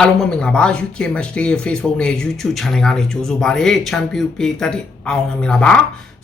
အားလုံးပဲမင်္ဂလာပါ UK Match Day ရဲ့ Facebook နဲ့ YouTube Channel ကနေကြိုဆိုပါရစေ Champion ပေးသက်တဲ့အောင်မင်္ဂလာပါ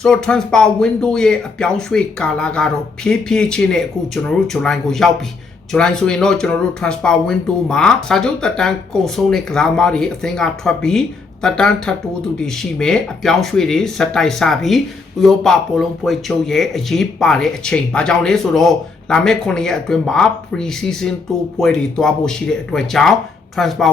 ဆိုတော့ transfer window ရဲ့အပြောင်းရွှေ့ကာလကတော့ဖြည်းဖြည်းချင်းနဲ့အခုကျွန်တော်တို့ July ကိုရောက်ပြီ July ဆိုရင်တော့ကျွန်တော်တို့ transfer window မှာစာချုပ်တက်တန်းကုန်ဆုံးတဲ့ကစားသမားတွေအသင်းကထွက်ပြီးတက်တန်းထပ်တိုးသူတွေရှိမယ်အပြောင်းရွှေ့တွေစက်တိုက်စပြီးဥရောပဘောလုံးပွဲချုပ်ရဲ့အရေးပါတဲ့အချိန်ဘာကြောင့်လဲဆိုတော့လာမယ့်9ရက်အတွင်းမှာ pre-season တိုးပွဲတွေတွားဖို့ရှိတဲ့အတွက်ကြောင့် transfer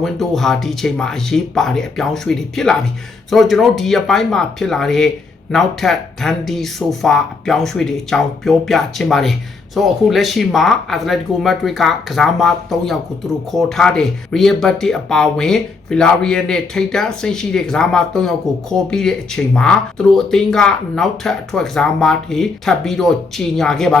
window ဟာဒီအချိန်မှာအရေးပါတဲ့အပြောင်းရွှေ့တွေဖြစ်လာပြီဆိုတော့ကျွန်တော်တို့ဒီအပိုင်းမှာဖြစ်လာတဲ့ နောက်ထပ် Dundee Sofa အပြောင်းရွှေ့တွေအကြောင်းပြောပြခြင်းပါတယ်ဆိုတော့အခုလက်ရှိမှာ Atletico Madrid ကကစားမ3ယောက်ကိုသူတို့ခေါ်ထားတယ် Real Betis အပါအဝင် Villarreal နဲ့ထိပ်တန်းအဆင့်ရှိတဲ့ကစားမ3ယောက်ကိုခေါ်ပြီးတဲ့အချိန်မှာသူတို့အသင်းကနောက်ထပ်အထွက်ကစားမတွေထပ်ပြီးတော့ကြီးညာခဲ့ပါ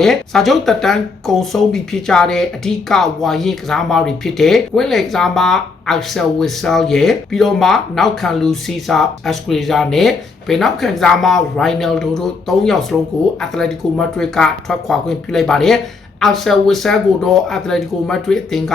တယ်စာချုပ်တက်တန်းကုံဆုံးပြီးဖြစ်ကြတဲ့အဓိကဝါရင်ကစားမတွေဖြစ်တဲ့ဝင်းလေကစားမ Axel Witsel ရဲ့ပြီးတော့မှနောက်ခံလူစီစာ Asqueza နဲ့ဘယ်နောက်ခံကစားမ Ronaldo တို့၃ယောက်စလုံးကို Atletico Madrid ကထွက်ခွာခွင့်ပြုလိုက်ပါတယ်။ Axel Witsel ကိုတော့ Atletico Madrid အသင်းက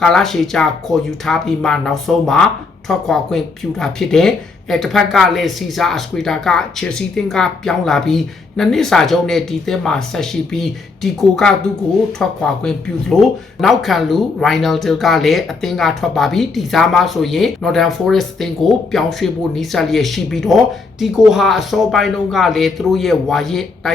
ကာလာရှေချာခေါ်ယူထားပြီးမှနောက်ဆုံးမှာ ထွက်ခွာခွင့်ပြုတာဖြစ်တယ်။အဲတစ်ဖက်ကလည်းစီစာအစကွေတာကချယ်ဆီတင်ကပြောင်းလာပြီးနှစ်နှစ်စာချုပ်နဲ့ဒီသင်းမှာဆက်ရှိပြီးဒီကိုကသူ့ကိုထွက်ခွာခွင့်ပြုလို့နောက်ခံလူ Ronaldo ကလည်းအသင်းကထွက်ပါပြီးဒီစားမဆိုရင် Northern Forest အသင်းကိုပြောင်းရွှေ့ဖို့နီးစပ်လျက်ရှိပြီးတော့ဒီကိုဟာအစောပိုင်းတုန်းကလည်းသူတို့ရဲ့ဝါရင်တို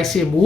က်စစ်မှု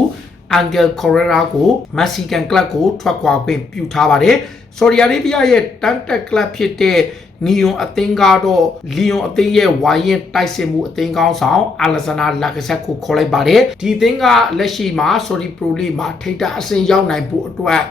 Angel Correa ကို Mexican Club ကိုထွက်ခွာခွင့်ပြုထားပါတယ်။ Saudi Arabia ရဲ့တန်တက်ကလပ်ဖြစ်တဲ့ နီယွန်အသင်းကတော့လီယွန်အသင်းရဲ့ဝိုင်းရင်တိုက်စစ်မှုအသင်းကောင်းဆောင်အာလက်ဇနာလာကဆက်ကိုခေါ်လိုက်ပါတယ်ဒီအသင်းကလက်ရှိမှာ Saudi Pro League မှာထိပ်တန်းအဆင့်ရောက်နိုင်ဖို့အတွက်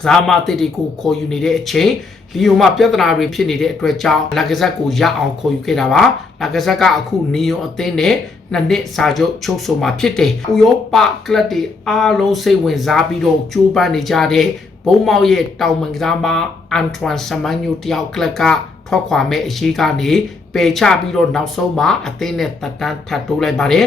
ကစားမတစ်တွေကိုခေါ်ယူနေတဲ့အချိန်လီယိုမှာပြဿနာတွေဖြစ်နေတဲ့အတွက်ကြောင့်လာကဇက်ကိုရအောင်ခေါ်ယူခဲ့တာပါလာကဇက်ကအခုနီယွန်အသင်းနဲ့နှစ်နှစ်စာချုပ်ချုပ်ဆိုမှာဖြစ်တယ်ဥရောပကလပ်တွေအားလုံးစိတ်ဝင်စားပြီးတော့ကြိုးပမ်းနေကြတဲ့ဘုံမောက်ရဲ့တောင်မန်ကစားမအန်ထွမ်ဆမန်ညိုတယောက်ကလပ်က ထွက်ခွာမဲ့အရေးကနေပယ်ချပြီးတော့နောက်ဆုံးမှာအသင်းနဲ့တက်တန်းထပ်တိုးလိုက်ပါတယ်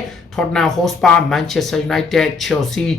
Tottenham Hotspur Manchester United Chelsea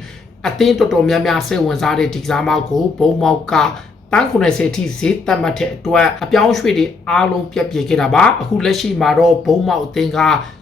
အသင်းတော်တော်များများစိတ်ဝင်စားတဲ့ဒီကစားမကိုဘုံမောက်ကတန်း90အထိဈေးတက်မှတ်တဲ့အတွက်အပြောင်းရွှေ့တွေအားလုံးပြက်ပြဲခဲ့တာပါအခုလက်ရှိမှာတော့ဘုံမောက်အသင်းက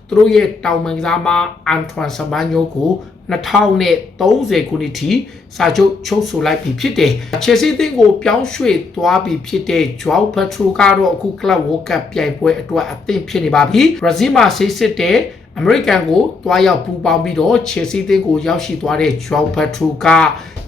သူတို့ရဲ့တောင်မန်ကစားမအန်ထွမ်ဆမန်ညိုကို 2030ခုနှစ်ထိစာချုပ်ချုပ်ဆိုလိုက်ပြီဖြစ်တယ်။ချယ်ဆီအသင်းကိုပြောင်းရွှေ့သွားပြီဖြစ်တဲ့ Joao Pedro ကတော့အခု Club World Cup ပြိုင်ပွဲအတွက်အသင့်ဖြစ်နေပါပြီ။ Brazil မှာဆေးစစ်တဲ့အမေရိကန်ကိုတွားရောက်ပူပေါင်းပြီးတော့ Chelsea အသင်းကိုရောက်ရှိသွားတဲ့ Joao Pedro က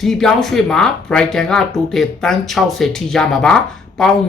ဒီပြောင်းရွှေ့မှာ Brighton က total တန်း60ထိရမှာပါ။ပေါင်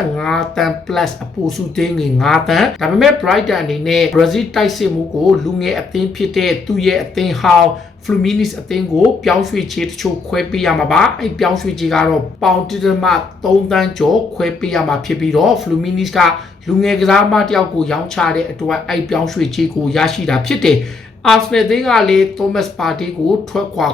55တန် plus အပူစုတင်းငွေ9တန်ဒါပေမဲ့ Brighton အနေနဲ့ Brazil တိုက်စစ်မှုကိုလူငယ်အသင်းဖြစ်တဲ့သူ့ရဲ့အသင်းဟောင်း Fluminense အသင်းကိုပြောင်းရွှေ့ချေတချို့ခွဲပေးရမှာပါအဲ့ပြောင်းရွှေ့ချေကတော့ပေါင်တစ်တမ3တန်းကျော်ခွဲပေးရမှာဖြစ်ပြီးတော့ Fluminense ကလူငယ်ကစားမတယောက်ကိုရောင်းချတဲ့အတွက်အဲ့ပြောင်းရွှေ့ချေကိုရရှိတာဖြစ်တယ် အာဆနယ်သင်းကလည်း Thomas Partey ကိုထွက်ခွာ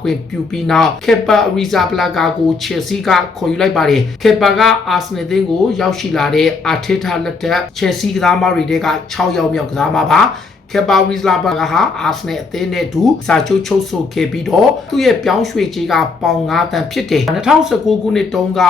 ခွင့်ပြုပြီးနောက် Kepa Arrizabalaga ကို Chelsea ကခေါ်ယူလိုက်ပါတယ်။ Kepa ကအာဆနယ်သင်းကိုရောက်ရှိလာတဲ့ Arteta လက်ထက် Chelsea ကစားမတွေတွေက6ယောက်မြောက်ကစားမပါ။ကေပါဝီဇလာဘာကဟာအာဆနယ်အသင်းနဲ့အတူစာချုပ်ချုပ်ဆိုခဲ့ပြီးတော့သူ့ရဲ့ပြောင်းရွှေ့ကြီးကပေါင်9တန်ဖြစ်တယ်2019ခုနှစ်တုန်းက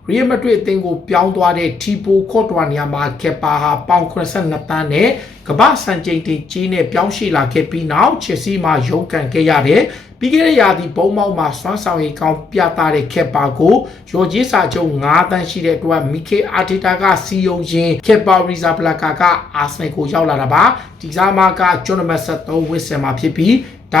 ရီယယ်မက်ဒရစ်အသင်းကိုပြောင်းသွားတဲ့ထီပိုခေါ့တွာနေရာမှာကေပါဟာပေါင်82တန်းနဲ့ကမ္ဘာစံချိန်တင်ကြီးနဲ့ပြောင်းရှိလာခဲ့ပြီးနောက်ချယ်ဆီမှာရုန်းကန်ခဲ့ရတယ်ပြီးခဲ့တဲ့ရာသီဘုံမောက်မှာစွမ်းဆောင်ရည်ကောင်းပြသတဲ့ခေပါကိုရော်ဂျီစာချုပ်9တန်းရှိတဲ့အတွက်မီကေအာတီတာကစီယုံရင်ခေပါရီဇာပလာကာကအာဆနယ်ကိုရောက်လာတာပါဒီစားမကဂျွန်နမတ်73ဝစ်ဆယ်မှာဖြစ်ပြီး ဒါ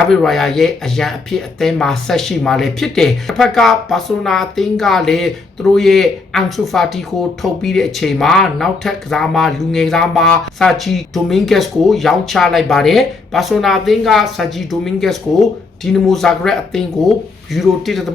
ဗစ်ရာယာရဲ့အရန်အဖြစ်အသင်းမှာဆက်ရှိမှလည်းဖြစ်တယ်တစ်ဖက်ကဘာဆိုနာအသင်းကလည်းသူတို့ရဲ့အန်ဆူဖာတီကိုထုတ်ပြီးတဲ့အချိန်မှာနောက်ထပ်ကစားမလူငယ်ကစားမဆာချီဒိုမင်ဂက်စ်ကိုရောင်းချလိုက်ပါတယ်ဘာဆိုနာအသင်းကဆာချီဒိုမင်ဂက်စ်ကိုဒီနမိုဇာဂရက်အသင်းကိုယူရို1.2တ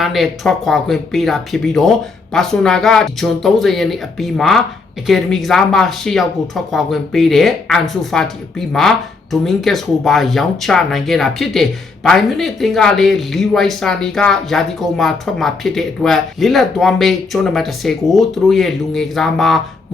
န်းနဲ့ထွက်ခွာခွင့်ပေးတာဖြစ်ပြီးတော့ဘာဆိုနာကဂျွန်30ရက်နေ့အပြီးမှာ အကယ်ဒမီကစားမ၈ယောက်ကိုထွက်ခွာခွင့်ပေးတယ်အန်ဆူဖာတီအပြီးမှာဒိုမင်ဂက်စ်ကိုပါရောင်းချနိုင်ခဲ့တာဖြစ်တယ်။ဘိုင်မြူနစ်သင်းကလည်းလီဝိုင်ဆာနီကယာဒီကုံမှာထွက်มาဖြစ်တဲ့အတွက်လိလက်သွားမိတ်ကျွန်းနံပါတ်10ကိုသူတို့ရဲ့လူငယ်ကစားမ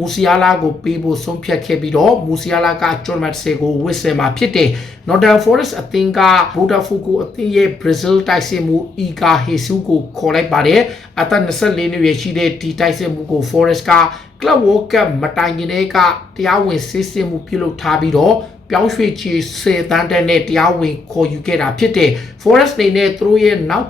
မူစီယာလာကိုပေးဖို့ဆုံးဖြတ်ခဲ့ပြီးတော့မူစီယာလာကကျွန်းနံပါတ်10ကိုဝစ်ဆယ်မှာဖြစ်တယ်။ Northern Forest အသင်းကဘူတာဖူကိုအသင်းရဲ့ Brazil တိုက်စစ်မှုအီကာဟေဆူကိုခေါ်လိုက်ပါတယ်။အသက်24နှစ်ရွယ်ရှိတဲ့ဒီတိုက်စစ်မှုကို Forest က Club World Cup မတိုင်ခင်တည်းကတရားဝင်စစ်စစ်မှုပြုလုပ်ထားပြီးတော့ ပြောင်းရွှေ့ချီ10တန်းတက်နဲ့တရားဝင်ခေါ်ယူခဲ့တာဖြစ်တဲ့ Forest နေနဲ့သူတို့ရဲ့နောက်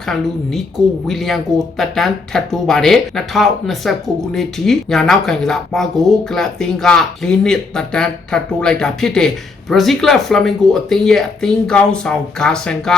ခံလူ Nico William ကိုတက်တန်းထပ်တိုးပါတယ်2029ခုနှစ်ထိညာနောက်ခံကစားပါကိုကလပ်သင်းက၄နှစ်တက်တန်းထပ်တိုးလိုက်တာဖြစ်တဲ့ Brazil Club Flamengo အသင်းရဲ့အသင်းကောင်းဆောင် Garson က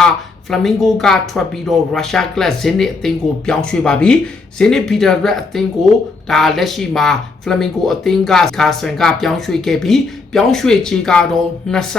Flamingo ကထွက်ပြီးတော့ Russia Club Zenit အသင်းကိုပြောင်းရွှေ့ပါပြီ Zenit Peterburg အသင်းကိုဒါလက်ရှိမှာ Flamingo အသင်းက Garson ကပြောင်းရွှေ့ခဲ့ပြီးပြောင်းရွှေ့ချေကတော့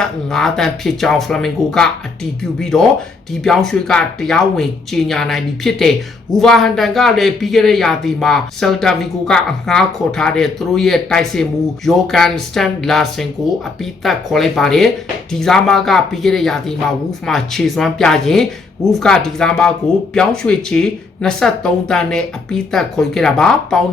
25တန်းဖြစ်ကြောင်း Flamingo ကအတည်ပြုပြီးတော့ဒီပြောင်းရွှေ့ကတရားဝင်ကြေညာနိုင်ပြီဖြစ်တဲ့ Wolverhampton ကလည်းပြီးခဲ့တဲ့ရာသီမှာ Celta Vigo ကအငှားခေါ်ထားတဲ့သူတို့ရဲ့တိုက်စစ်မှု Jorgen Stan Larsen ကိုအပိသက်ခေါ်လိုက်ပါတယ်ဒီစားမကပြီးခဲ့တဲ့ရာသီမှာ Wolf မှာခြေစွမ်းပြခြင်း Wolf ကဒီစားမကိုပြောင်းရွှေ့ချေ23တန်းနဲ့အပိသက်ခေါ်ခဲ့တာပါပေါင်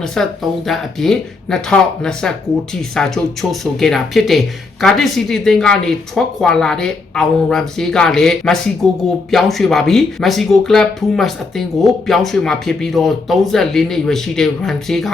23တန်းအပြင်2029ထိစာချုပ်ချုပ်ဆိုခဲ့တာဖြစ်တယ်ကာတစ်စီတီသင်းကနေထွက်ခွာလာတဲ့အာဝန်ရမ်ဆေးကလည်းမက္ဆီကိုကိုပြောင်းရွှေ့ပါပြီမက္ဆီကိုကလပ်ဖူးမတ်အသင်းကိုပြောင်းရွှေ့มาဖြစ်ပြီးတော့34နှစ်ရွယ်ရှိတဲ့ရမ်ဆေးက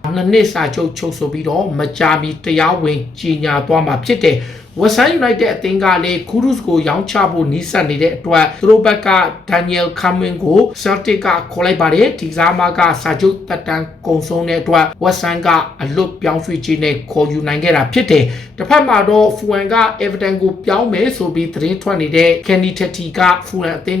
နှစ်နှစ်စာချုပ်ချုပ်ဆိုပြီးတော့မကြာမီတရားဝင်ကြီးညာသွားမှာဖြစ်တယ် ဝက်ဆန်ယူနိုက်တက်အသင်းကလည်းခူရုစ်ကိုရောင်းချဖို့နီးစပ်နေတဲ့အတွက်သူတို့ဘက်ကဒန်နီယယ်ကာမင်ကိုဆယ်တစ်ကခေါ်လိုက်ပါတယ်ဒီကစားမကစာချုပ်တက်တန်းကုံဆုံးတဲ့အတွက်ဝက်ဆန်ကအလွတ်ပြောင်းရွှေ့ခြင်းနဲ့ခေါ်ယူနိုင်ခဲ့တာဖြစ်တယ်တစ်ဖက်မှာတော့ဖူဝန်က Everton ကိုပြောင်းမယ်ဆိုပြီးသတင်းထွက်နေတဲ့ Kenny Tati ကဖူဝန်အသင်း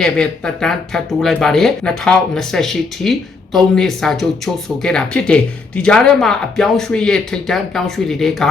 နဲ့ပဲတက်တန်းထပ်တိုးလိုက်ပါတယ်2028ထိ သုံးနှစ်စာချုပ်ချုပ်ဆိုခဲ့တာဖြစ်တယ်ဒီကြားထဲမှာအပြောင်းရွှေ့ရဲ့ထိတ်တန့်အပြောင်းရွှေ့တွေတဲက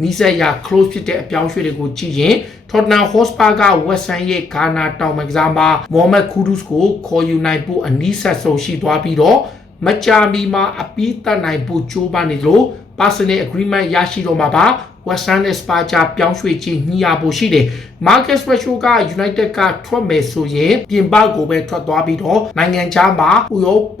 နီးစပ်ရာ close ဖြစ်တဲ့အပြောင်းရွှေ့တွေကိုကြည့်ရင် Tottenham Hotspur က West Ham ရဲ့ဂါနာတောင်မကစားမ Mohamed Kudus ကိုခေါ်ယူနိုင်ဖို့အနီးဆက်ဆုံးရှိသွားပြီးတော့မကြာမီမှာအပီးတတ်နိုင်ဖို့ကြိုးပမ်းနေလို့ personal agreement ရရှိတော့မှာပါ West Ham နဲ့ Spa ကြားပြောင်းရွှေ့ခြင်းညှိရဖို့ရှိတယ်။ Marcus Rashford က United ကထွက်မယ်ဆိုရင်ပြင်ပကိုပဲထွက်သွားပြီးတော့နိုင်ငံခြားမှာဥရောပ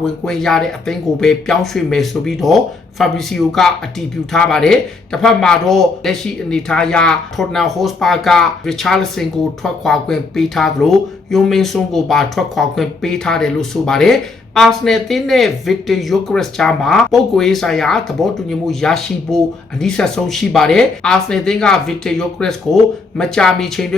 ဝင်ခွင့်ရတဲ့အသင်းကိုပဲပြောင်းရွှေ့မယ်ဆိုပြီးတော့ Fabrizio ကအတည်ပြုထားပါတယ်။တစ်ဖက်မှာတော့လက်ရှိအနေအထားအရ Tottenham Hotspur က Richarlison ကိုထွက်ခွာခွင့်ပေးထားသလို Yominson ကိုပါထွက်ခွာခွင့်ပေးထားတယ်လို့ဆိုပါတယ်။ Arsenal တင်းနဲ့ Victor Gyökeres ကြားမှာပုံကိုရေးဆိုင်ရာသဘောတူညီမှုရရှိဖို့အနည်းဆက်ဆုံးရှိပါတယ်။ Arsenal တင်းက Victor Gyökeres ကိုမကြာမီချိန်တွ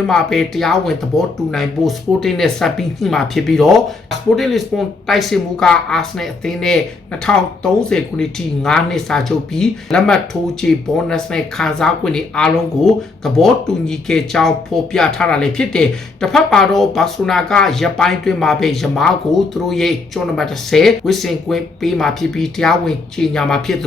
င်းမှာပဲတရားဝင်သဘောတူနိုင်ဖို့ Sporting နဲ့ဆက်ပြီးညှိမှာဖြစ်ပြီးတော့ Sporting Lisbon တိုက်စစ်မှုက Arsenal အသင်းနဲ့2030ခုနှစ်ထိ9နှစ်စာချုပ်ပြီးလက်မှတ်ထိုးချေ bonus နဲ့ခံစား권တွေအားလုံးကိုသဘောတူညီခဲ့ကြောင်းဖော်ပြထားတာလည်းဖြစ်တယ်။တစ်ဖက်မှာတော့ Barcelona ကရပ်ပိုင်းတွင်းမှာပဲယမားကိုသူတို့ရဲ့ကျွန်တော်30ဝစ်စင်ကွင်းပေးမှာဖြစ်ပြီးတရားဝင်ကြီးညာမှာဖြစ်သ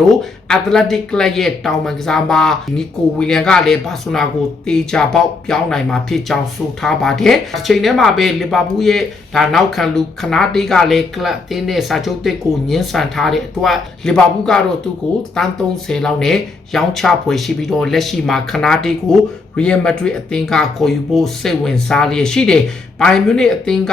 လို Athletic Club ရဲ့တောင်ပန်ကစားမနီကိုဝီလျံကလည်းဘာဆိုနာကိုတေချာပေါက်ပြောင်းနိုင်မှာဖြစ်ကြောင်းဆိုထားပါတယ်။အချိန်ထဲမှာပဲလီဗာပူးရဲ့ဒါနောက်ခံလူခနာတေးကလည်းကလပ်အသင်းနဲ့စာချုပ်တစ်ကိုညှင်းဆန်ထားတဲ့အတွက်လီဗာပူးကတော့သူ့ကိုတန်း30လောက်နဲ့ရောင်းချဖွယ်ရှိပြီးတော့လက်ရှိမှာခနာတေးကို Real Madrid အသင်းကခေါ်ယူဖို့စိတ်ဝင်စားလျက်ရှိတယ်။ Bayern Munich အသင်းက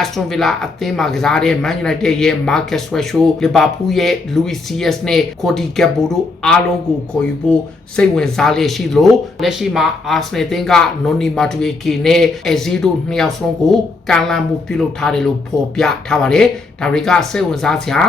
Aston Villa အသင်းမှာကစားတဲ့ Man United ရဲ့ Marcus Rashford, Liverpool ရဲ့ Luis Diaz နဲ့ Cody Gakpo တို့အားလုံးကိုခေါ်ယူဖို့စိတ်ဝင်စားလျက်ရှိသလိုလက်ရှိမှာ Arsenal အသင်းက Noni Madueke နဲ့ Eze တို့နှစ်ယောက်စလုံးကိုကန်လန့်မှုပြုလုပ်ထားတယ်လို့ဖော်ပြထားပါတယ်။ဒါတွေကစိတ်ဝင်စားစရာ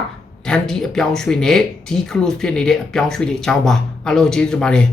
ဒန်ဒီအပြောင်းရွှေ့နဲ့ဒီ close ဖြစ်နေတဲ့အပြောင်းရွှေ့တွေအကြောင်းပါအားလုံးကျေးဇူးတင်ပါတယ်